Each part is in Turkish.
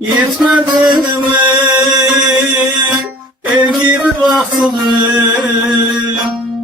Yetmedi mi el gibi baktığım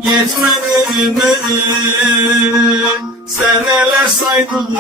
Yetmedi mi seneler saydığım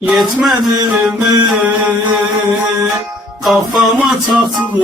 Yetmedi mi kafama taktığım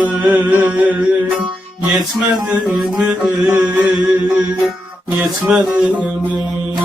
Yetmedi mi Yetmedi mi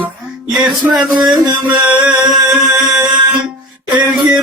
Yetmedi mi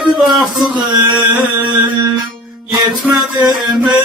Gibi baktığım Yetmedi mi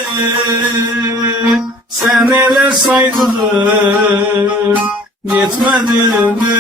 Seneler saydığım Yetmedi mi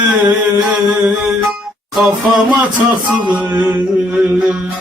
Kafama taktığım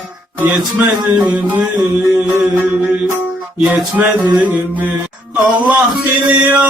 Yetmedi mi Yetmedi mi Allah biliyor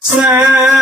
Sen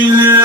biliyor.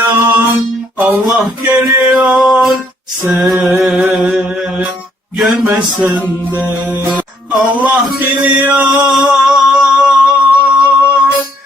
Allah görüyor Sen görmesen de Allah biliyor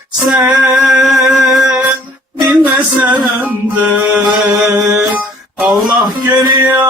Sen bilmesen de Allah görüyor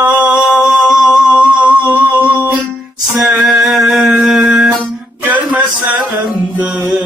Sen görmesen de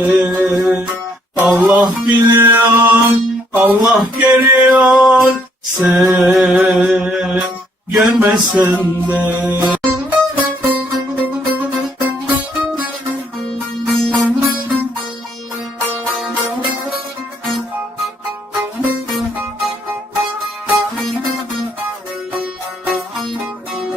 görüyor Sen görmesen de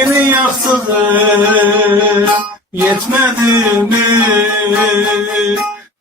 resmini yaktım Yetmedi mi?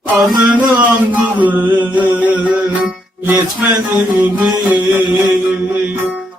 Adını andım Yetmedi mi?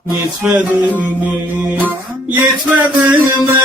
Yetmedi mi? Yetmedi mi?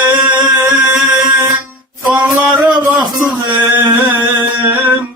Fanlara baktım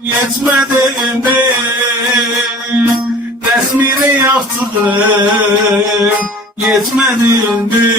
yetmedi mi? Resmini yaktım yetmedi mi?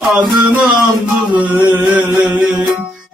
Adını andım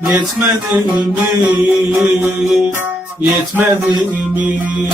yetmedi mi? Yetmedi mi?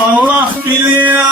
Allah biliyor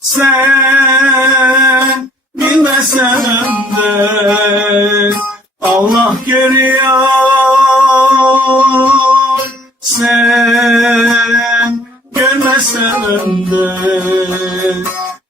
sen bilmesen de Allah görüyor sen görmesen de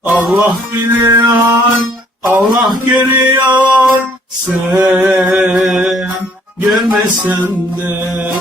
Allah biliyor Allah görüyor sen görmesen de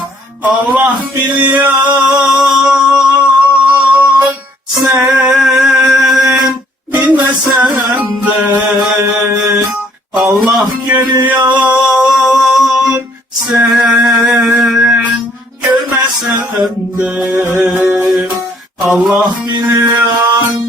Allah biliyor sen bilmesen de Allah görüyor sen görmesen de Allah biliyor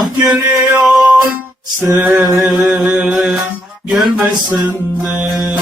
Allah görüyor sen görmesen de.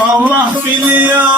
Allah biliyor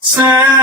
sen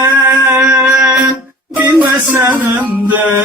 bilmesen de.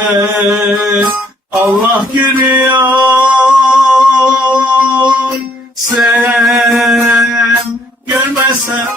Allah görüyor sen görmesen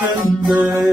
de.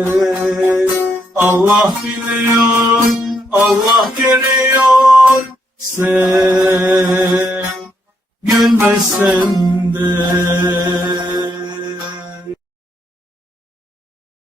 Allah biliyor Allah görüyor sen görmesen de